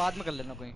बाद में कर लेना कोई।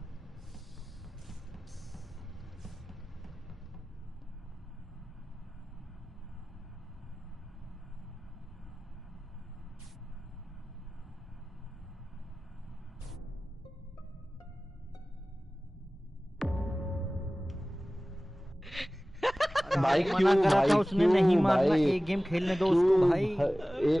भाई मना क्यों करा भाई था उसने नहीं मारना एक गेम खेलने दो उसको भाई। भाई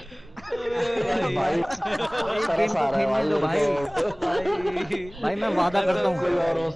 भाई तरस आ रहा है भाई भाई। भाई मैं वादा करता हूँ।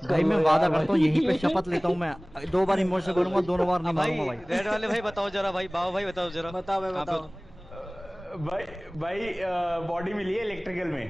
भाई मैं वादा करता हूँ। यहीं पे शपथ लेता हूँ मैं। दो बार इमोशन से बोलूँगा दोनों बार नहीं भाई मारूँगा भाई। रेड वाले भाई बताओ जरा भाई बाबा भाई बताओ जरा। बताओ बताओ। भाई भाई बॉडी मिली है इलेक्ट्रिकल में।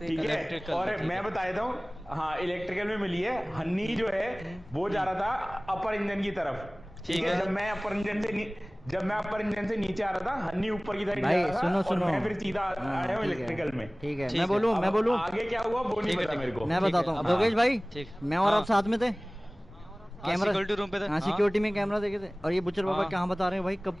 ठीक है? और मैं बता देता हूँ हाँ इलेक्ट्रिकल में मिली है। हन्नी जो है वो जा रहा था अपर इंजन की तरफ़। ठीक है? है। जब मैं अपर इंजन से जब मैं अपर इंजन से नीचे आ रहा था हन्नी ऊपर की तरफ़ भाई जा रहा था सुनो सुनो। मैं फिर सीधा हाँ, आया हूँ इलेक्ट्रिकल में। ठीक है। मैं है। बोलूँ मैं बोलूँ? आगे क्या हुआ वो नहीं पता मेरे को। मैं बताता हूँ। योगेश भाई मैं और आप हाँ। साथ में थे? हाँ, कैमरा सिक्योरिटी रूम पे थे। हाँ हाँ। सिक्योरिटी में कैमरा देखे थे। और ये बुचर बाबा हाँ। कहाँ बता रहे हो भाई? कब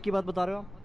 की बात बता रहे हो आप?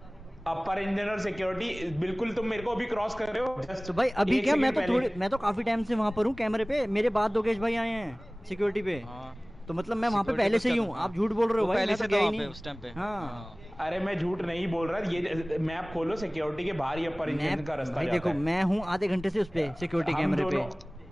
अपर इंजन और सिक्योरिटी बिल्कुल तुम मेरे को अभी क्रॉस कर रहे हो just तो भाई अभी क्या? मैं तो। थोड़ी मैं तो काफ़ी टाइम से वहाँ पर हूँ कैमरे पे। मेरे बाद योगेश भाई आए हैं सिक्योरिटी पे। हाँ। तो मतलब मैं वहाँ पे पहले से ही हूँ। आप झूठ बोल रहे हो भाई पहले से तो था गया नहीं। उस टाइम पे। हाँ। अरे मैं झूठ नहीं बोल रहा ये मैप खोलो सिक्योरिटी के बाहर ही अपर मैं इंजन का रास्ता भाई देखो मैं हूँ आधे घंटे से उस पे सिक्योरिटी कैमरे पे।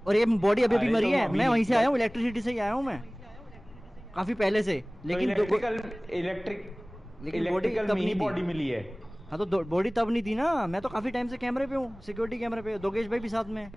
और ये बॉडी अभी अरे मरी तो है। मैं वहीं से आया हूँ इलेक्ट्रिसिटी से ही आया हूँ मैं। काफ़ी पहले से। लेकिन इलेक्ट्रिकल इलेक्ट्रिक इलेक्ट्रिकल ही बॉडी मिली है। हाँ तो बॉडी तब नहीं थी ना। मैं तो काफ़ी टाइम से कैमरे पे हूँ सिक्योरिटी कैमरे पे। दोगेश भाई भी साथ में।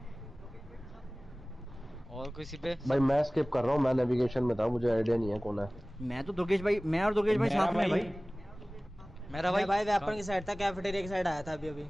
और किसी पे भाई मैं स्किप कर रहा हूँ मैं नेविगेशन में था मुझे आइडिया नहीं है कौन है। मैं तो दोगेश भाई मैं और दोगेश भाई साथ में भाई। मेरा भाई भाई वेपन की साइड था कैफेटेरिया की साइड आया था अभी अभी।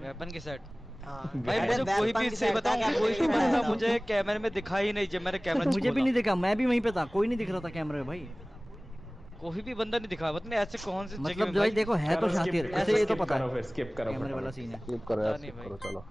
वेपन की सेट हाँ। भाई मुझे कोई भी सही बताऊँ कोई भी बंदा मुझे कैमरे में दिखाई ही नहीं जब मैंने कैमरा मुझे भी नहीं दिखा मैं भी वहीं पे था कोई नहीं दिख रहा था कैमरे में भाई। कोई भी बंदा नहीं दिखा मतलब ऐसे कौन से मतलब जो देखो है तो शातिर ऐसे ये तो पता करो है फिर स्किप करो कैमरे वाला सीन है। स्किप करो यार पता नहीं skip भाई। करो चलो।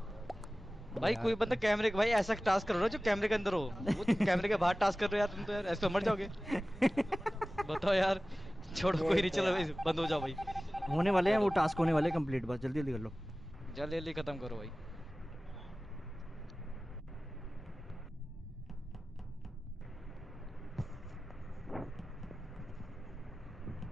भाई कोई बंदा कैमरे भाई ऐसा टास्क करो ना जो कैमरे के अंदर हो। वो कैमरे के बाहर टास्क कर रहे हो यार तुम तो यार ऐसे तो मर जाओगे। बताओ यार छोड़ो कोई नहीं चलो भाई बंद हो जाओ भाई। होने वाले हैं वो टास्क होने वाले कंप्लीट बस जल्दी जल्दी कर लो। जल्दी जल्दी खत्म करो भाई।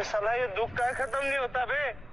साला ये दुख का खत्म नहीं होता बे।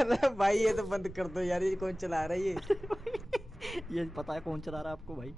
अरे भाई ये तो बंद कर दो यार ये कौन चला रहा है ये? ये पता है कौन चला रहा है आपको भाई?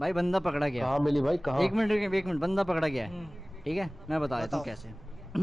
भाई बंदा पकड़ा गया। कहाँ मिली भाई? कहाँ? एक मिनट एक मिनट बंदा पकड़ा गया। है हम्म, ठीक है? मैं बता देता हूँ कैसे।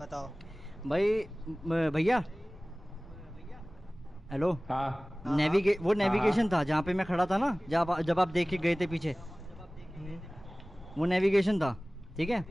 बताओ। भाई भैया? हेलो? हाँ। हाँ, नेविगे वो हाँ। नेविगेशन था जहाँ पे मैं खड़ा था ना जब आप- जब आप देख के गए थे पीछे। हम्म, वो नेविगेशन था ठीक है?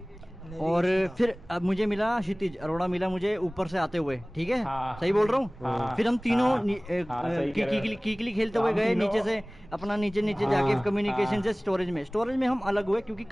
और फिर अब मुझे मिला क्षितिज अरोड़ा मिला मुझे ऊपर से आते हुए ठीक है? हाँ। सही बोल रहा हूँ? हाँ, फिर हम तीनों हाँ, हाँ, सही की- हो। कीकली कीकली खेलते हुए गए नीचे से अपना नीचे नीचे हाँ, जाके कम्युनिकेशन हाँ। से स्टोरेज में। स्टोरेज में हम अलग हुए क्योंकि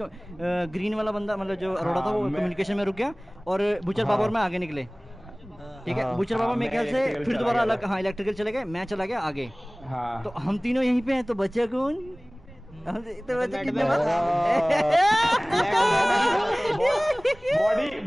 ग्रीन वाला बंदा मतलब जो अरोड़ा था हाँ, वो कम्युनिकेशन में रुक गया और बुचर हाँ। बाबा और आगे निकले। हाँ, ठीक है? हाँ, बुचर बाबा हाँ, मेरे ख्याल से फिर दोबारा अलग हाँ इलेक्ट्रिकल चले गए मैं चला गया आगे। हाँ। तो हम तीनों यहीं पे हैं तो बचा कौन?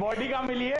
बॉडी मिली है?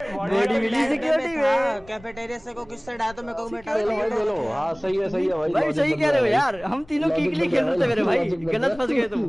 में। कैफेटेरिया से को किस साइड आया तो मेरे को बैठा बोलो। हाँ सही है सही है भाई भाई सही कह रहे हो यार। हम तीनों कीकली खेल रहे थे मेरे भाई गलत फंस गए तुम।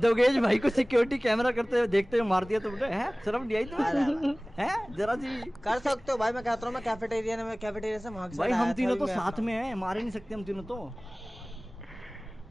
दोगेश भाई को सिक्योरिटी कैमरा करते हुए देखते हुए मार दिया तुमने। हैं? शर्म नहीं आई तुम्हें हैं? जरा जी कर सकते हो भाई मैं कहता हूँ मैं कैफेटेरिया में कैफेटेरिया से वहाँ भाई हम तीनों तो साथ में हैं मार ही नहीं सकते हम तीनों तो।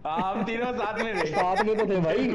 हम तीनों साथ में थे। साथ में तो थे भाई। ये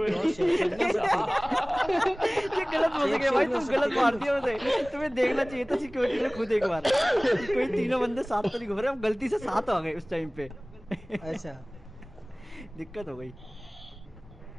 गलत फंस गए भाई तुम गलत मार दिया मुझे तुम्हें देखना चाहिए था सिक्योरिटी ने खुद एक बार। कोई तीनों बंदे साथ तो नहीं घूम रहे हम गलती से साथ आ गए उस टाइम पे। अच्छा। दिक्कत हो गई।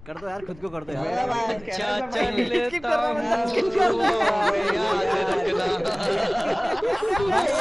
कर दो यार खुद को कर दो यार। अच्छा चल कर लेता रहा हूँ, हूँ कर रहा हूँ।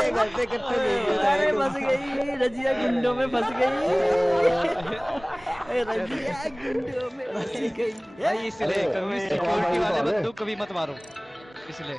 करते अरे फंस गई रजिया गुंडों में फंस गई। रजिया गुंडों में। फंस गई। भाई इसलिए कभी सिक्योरिटी वाले बंदूक कभी मत मारो। इसलिए।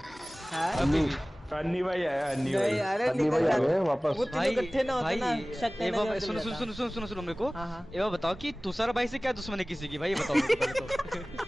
हाँ? कभी भी। अन्नी भाई आया अन्नी भाई। अन्नी भाई आ गए वापस। भाई इकट्ठे ना होते ना शक ये करने बात- का सुनो सुनो सुनो सुनो सुनो सुनो मेरे को। हाँ, हाँ। ये बताओ कि तुषार भाई से क्या दुश्मनी किसी की? भाई ये बताओ।